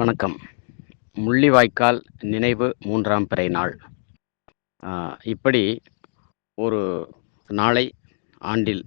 வணக்கம். முள்ளிவாய்க்கால் நினைவு மூன்றாம் பிறை நாள். இப்படி ஒரு நாளை ஆண்டில்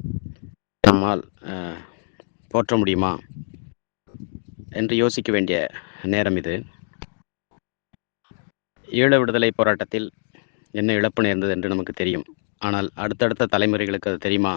நம்மால் போற்ற முடியுமா? என்று யோசிக்க வேண்டிய நேரம் இது. ஈழ விடுதலை போராட்டத்தில் என்ன இழப்பு நேர்ந்தது என்று நமக்கு தெரியும். ஆனால் அடுத்தடுத்த தலைமுறைகளுக்கு அது தெரியுமா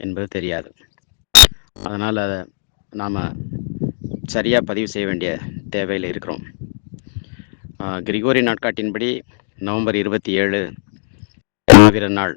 என்பது தெரியாது. அதனால் அதை நாம் சரியாக பதிவு செய்ய வேண்டிய தேவையில் இருக்கிறோம். கிரிகோரி நாட்காட்டின்படி நவம்பர் இருபத்தி ஏழு மாவீர நாள்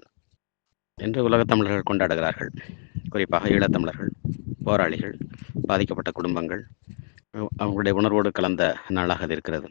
என்று உலகத் தமிழர்கள் கொண்டாடுகிறார்கள். குறிப்பாக ஈழத்தமிழர்கள் போராளிகள் பாதிக்கப்பட்ட குடும்பங்கள் அவங்களுடைய உணர்வோடு கலந்த நாளாக அது இருக்கிறது.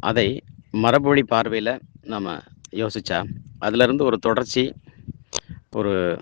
அதை மரபொழி பார்வையில் நம்ம யோசித்தா அதிலிருந்து ஒரு தொடர்ச்சி ஒரு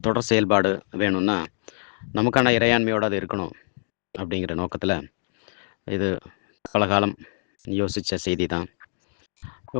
தொடர் செயல்பாடு வேணும்னா நமக்கான இறையாண்மையோடு அது இருக்கணும் அப்படிங்கிற நோக்கத்தில் இது பலகாலம் யோசித்த செய்தி தான்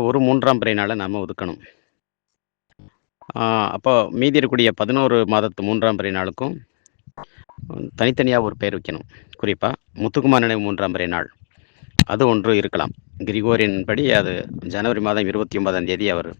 ஒரு மூன்றாம் பிறையினால் நாளை நாம் ஒதுக்கணும். அப்போ மீதி இருக்கக்கூடிய பதினோரு மாதத்து மூன்றாம் பிறை நாளுக்கும் தனித்தனியாக ஒரு பேர் வைக்கணும். குறிப்பாக முத்துக்குமார் நினைவு மூன்றாம் பிறை நாள் அது ஒன்று இருக்கலாம். கிரிகோரியன் படி அது ஜனவரி மாதம் இருபத்தி ஒன்பதாம் தேதி அவர்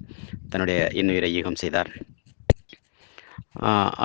தன்னுடைய இன்னுயிரை ஈகம் செய்தார்.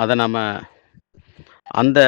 அதை நாம் அந்த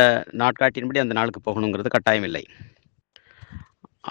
நாட்காட்டின்படி அந்த நாளுக்கு போகணுங்கிறது கட்டாயம் இல்லை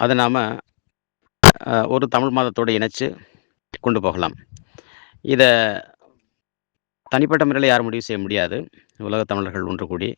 அதை நாம் ஒரு தமிழ் மாதத்தோடு இணைச்சு கொண்டு போகலாம். இதை தனிப்பட்ட முறையில் யாரும் முடிவு செய்ய முடியாது. உலக தமிழர்கள் ஒன்று கூடி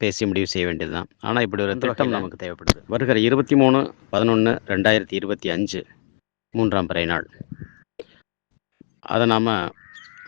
பேசி முடிவு செய்ய வேண்டியது தான் ஆனால் இப்படி ஒரு திட்டம் நமக்கு தேவைப்படுது. வருகிற இருபத்தி மூணு பதினொன்று ரெண்டாயிரத்தி இருபத்தி அஞ்சு மூன்றாம் பிறை நாள். அதை நாம்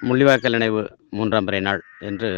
முள்ளிவாய்க்கால் நினைவு மூன்றாம் பிறை நாள் என்று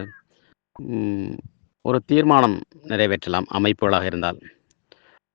ஒரு தீர்மானம் நிறைவேற்றலாம். அமைப்புகளாக இருந்தால்.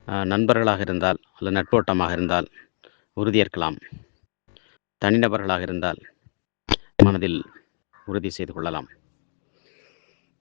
நண்பர்களாக இருந்தால் அல்லது நட்போட்டமாக இருந்தால் உறுதியேற்கலாம். தனிநபர்களாக இருந்தால் மனதில் உறுதி செய்து கொள்ளலாம்.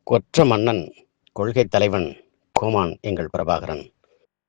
கொற்ற மன்னன் கொள்கை தலைவன் கோமான் எங்கள் பிரபாகரன்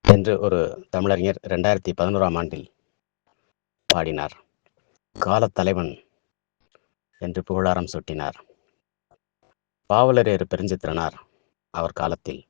என்று ஒரு தமிழறிஞர் ரெண்டாயிரத்தி பதினோராம் ஆண்டில் பாடினார். காலத்தலைவன் என்று புகழாரம் சூட்டினார். பாவலரேறு பெருஞ்சித்திரனார். அவர் காலத்தில்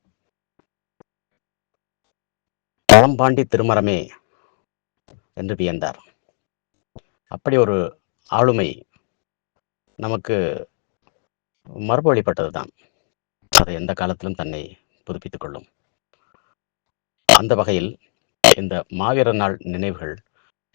பழம்பாண்டி திருமரமே என்று வியந்தார். அப்படி ஒரு ஆளுமை நமக்கு மரபு வழிபட்டது தான் அது எந்த காலத்திலும் தன்னை புதுப்பித்துக் கொள்ளும். அந்த வகையில் இந்த மாவீர நாள் நினைவுகள்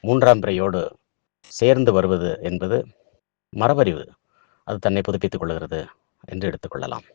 மூன்றாம் பிறையோடு சேர்ந்து வருவது என்பது மரபறிவு. அது தன்னை புதுப்பித்துக் கொள்கிறது என்று எடுத்துக்கொள்ளலாம்